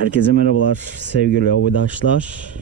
Herkese merhabalar sevgili arkadaşlar.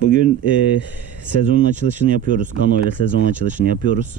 Bugün e, sezonun açılışını yapıyoruz. Kano ile sezon açılışını yapıyoruz.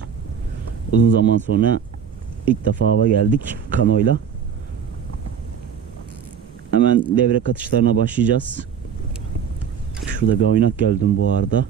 Uzun zaman sonra ilk defa hava geldik kanoyla. Hemen devre katışlarına başlayacağız. Şurada bir oynak geldim bu arada.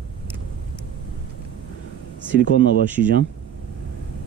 Silikonla başlayacağım.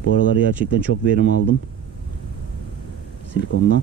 Bu aralar gerçekten çok verim aldım. Silikondan.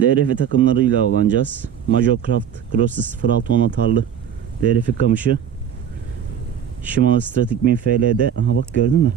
LRF takımlarıyla avlanacağız. Major Craft Crosses 06 atarlı LRF kamışı. Shimano Stratic Min FL'de. Aha bak gördün mü?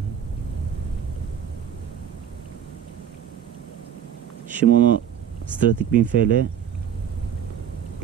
Shimano Stratic 1000 FL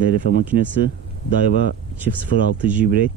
LRF makinesi Daiwa çift 06 G-Braid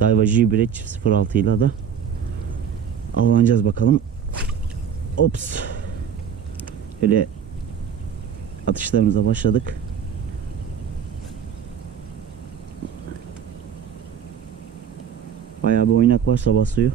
Daiwa G-Braid çift 06 ile de avlanacağız bakalım. Ops. Öyle atışlarımıza başladık. Bayağı bir oynak var sabah suyu.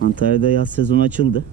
Antalya'da yaz sezonu açıldı.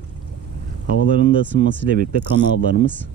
Havaların da ısınmasıyla birlikte kan avlarımız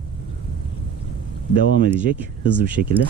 devam edecek hızlı bir şekilde.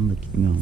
Buradan da gitmiyor.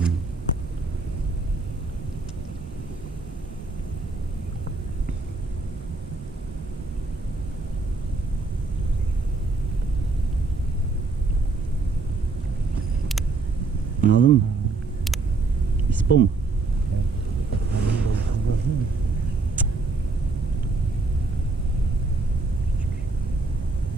Anladın mı? İspo mu?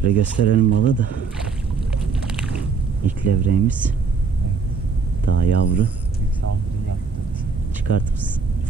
Şöyle gösterelim balığı da. İlk levreğimiz. Daha yavru. Çıkartıp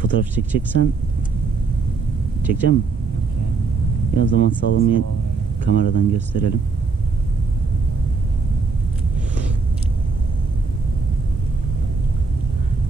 fotoğraf çekeceksen çekeceğim mi? Yok ya. O zaman sallamayı Sağ ol öyle. kameradan gösterelim.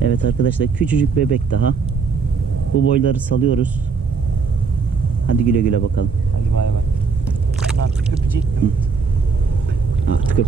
Evet arkadaşlar küçücük bebek daha. Bu boyları salıyoruz. Hadi güle güle bakalım. Hadi bay bay. Artık öpecektim. Artık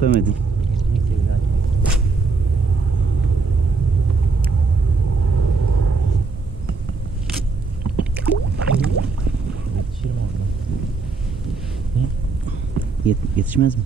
orada? Yet- yetişmez mi?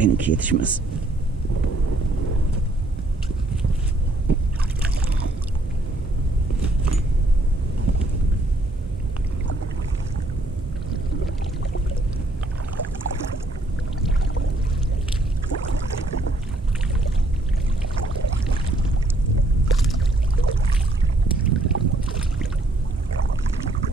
Benimki yetişmez.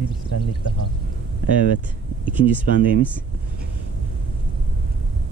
Bir istendik daha. Evet. ikinci spendeyimiz.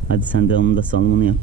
Hadi sen de onun da salımını yap.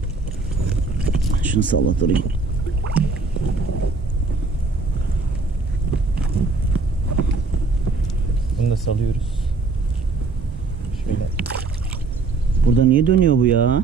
Şunu salla durayım. Bunu da salıyoruz. Şöyle. Burada niye dönüyor bu ya?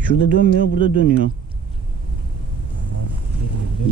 Şurada dönmüyor, burada dönüyor.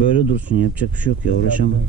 Böyle dursun yapacak bir şey yok ya uğraşamam. Ya.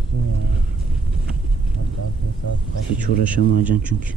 Hiç uğraşamayacaksın çünkü.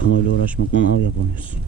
Kanoyla uğraşmakla av yapamıyorsun.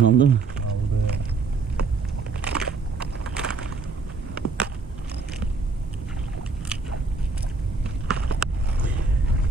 Aldı mı? Aldı.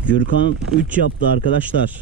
Gürkan 3 yaptı arkadaşlar.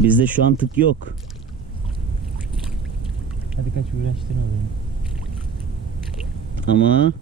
Bizde şu an tık yok. Hadi kaç uğraştın olayım. Ama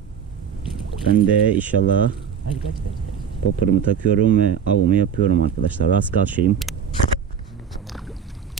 ben de inşallah Hadi kaç kaç kaç. popper'ımı takıyorum ve avımı yapıyorum arkadaşlar. Rastgal şeyim.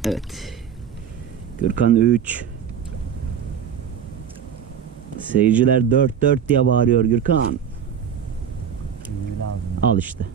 Evet. Gürkan 3. Seyirciler 4 4 diye bağırıyor Gürkan. Al işte.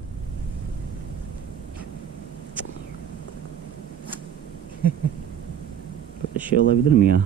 Böyle şey olabilir mi ya?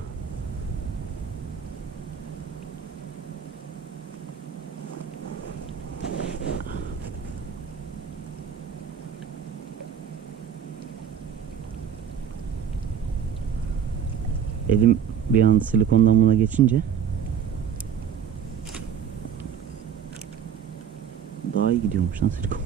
Elim bir an silikondan buna geçince daha iyi gidiyormuş lan silikon.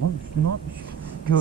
Ulan üstüne atmış.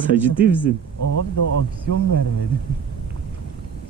Sen ciddi misin? Abi daha aksiyon vermedi.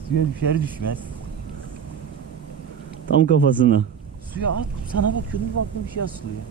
Suya düşer düşmez. Tam kafasına. Suya at sana bakıyordum baktım bir şey asılıyor.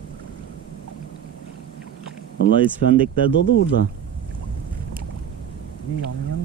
Vallahi ispendekler dolu burada. Bir yan yan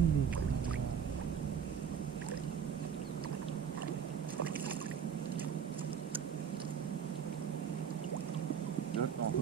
altı.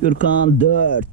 Gürkan 4.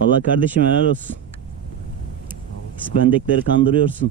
Vallahi kardeşim helal olsun. İspendekleri kandırıyorsun.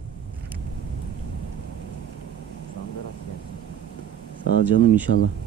Sağ ol canım inşallah.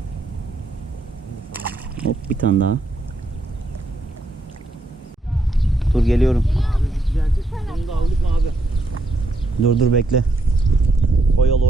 Hop bir tane daha. Dur geliyorum. Bunu da aldık abi? Dur dur bekle. Oyalı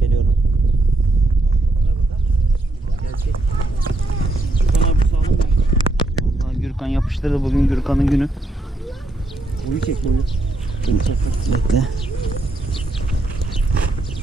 geliyorum. Abi sağlam ya. Vallahi Gürkan yapıştırdı bugün Gürkan'ın günü. Boyu çek boyu. Bekle.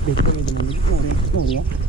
Beklemedim onu. Gitme oraya gitme oraya.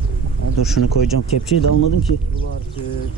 Dur şunu koyacağım. Kepçeyi de almadım ki. Bu artık.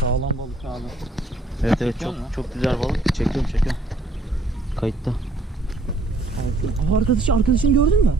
Sağlam balık abi. Evet evet çok çok güzel balık. Çekiyorum çekiyorum. Kayıtta. Aha arkadaşı arkadaşını gördün mü?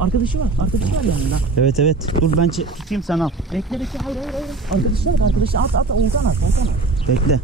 Arkadaşı var. Arkadaşı var yanında. Evet evet. Dur ben tutayım sen al. Bekle bekle hayır hayır hayır. Arkadaşına bak arkadaşı at at Olkan at Olkan at. Bekle.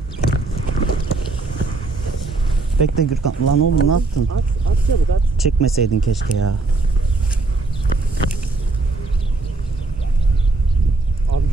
Bekle Gürkan. Lan oğlum ne yaptın? At at çabuk at. Çekmeseydin keşke ya.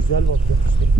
Güzel balık yapıştırdı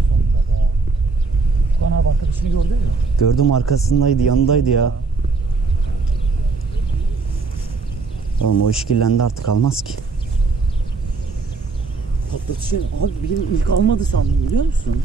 sonunda abi arkadaşını gördün mü? Gördüm arkasındaydı yanındaydı ya. Oğlum o işkillendi artık almaz ki. Patlatışı abi benim ilk almadı sandım biliyor musun?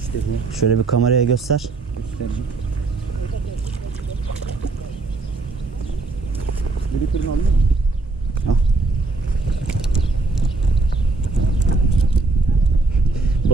İşte bu Şöyle bir kameraya göster. göstereceğim. Gripper'ını aldın mı?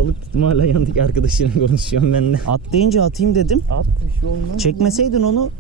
Balık tuttum hala yandık arkadaşlarım konuşuyorum ben de. At deyince atayım dedim. At bir şey olmaz. Çekmeseydin onu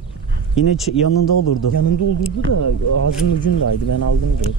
yine yanında olurdu. Yanında olurdu da ağzının ucundaydı ben aldım direkt.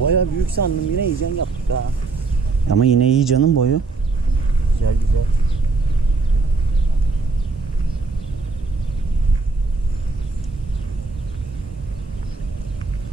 Bayağı büyük sandım yine iyice yaptık ha. Ama yine iyi canım boyu. Güzel güzel.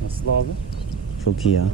Nasıl abi? Çok iyi ya.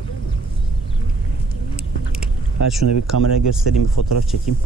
Ver şunu bir kameraya göstereyim bir fotoğraf çekeyim.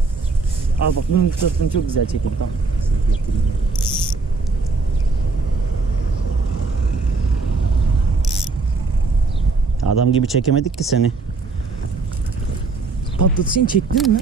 Abi bak bunun fotoğrafını çok güzel çekin tamam. Adam gibi çekemedik ki seni. Patlatışını çektin mi?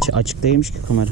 Ç- Açık değilmiş ki kamera.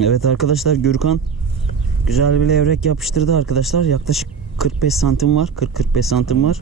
Evet arkadaşlar Gürkan güzel bir levrek yapıştırdı arkadaşlar. Yaklaşık 45 santim var. 40-45 santim var.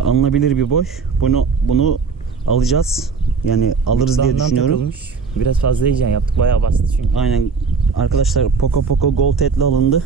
Alınabilir bir boy. Bunu bunu alacağız. Yani alırız diye düşünüyorum. takılmış. Biraz fazla heyecan yaptık bayağı bastı çünkü. Aynen arkadaşlar Poco Poco Gold Head'le alındı.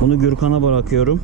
Bunu Gürkan'a bırakıyorum.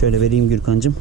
Şöyle vereyim Gürkan'cım.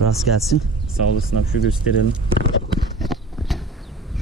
Rast gelsin. Sağ olasın abi şu gösterelim.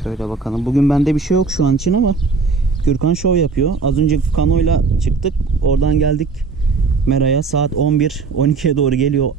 Şöyle bakalım. Bugün bende bir şey yok şu an için ama Gürkan şov yapıyor. Az önce kanoyla çıktık. Oradan geldik Mera'ya. Saat 11 12'ye doğru geliyor.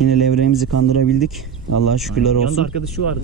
Yine levreğimizi kandırabildik. Allah'a şükürler Yanında olsun. arkadaşı vardı.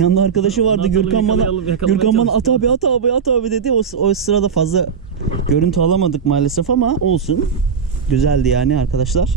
Yanında arkadaşı vardı. Gürkan bana Gürkan bana at abi at abi at abi dedi. O, o sırada fazla görüntü alamadık maalesef ama olsun. Güzeldi yani arkadaşlar.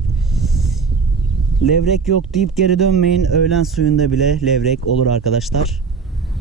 Levrek yok deyip geri dönmeyin. Öğlen suyunda bile levrek olur arkadaşlar.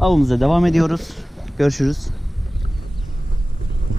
Avımıza devam ediyoruz. Görüşürüz.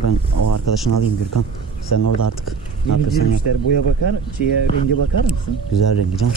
Ben o arkadaşını alayım Gürkan. Sen orada artık ne Yeni yapıyorsan yap. girmişler. Boya bakar, şeye, renge bakar mısın? Güzel rengi can.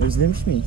Özlemiş miyiz?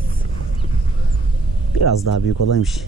Biraz daha büyük olaymış.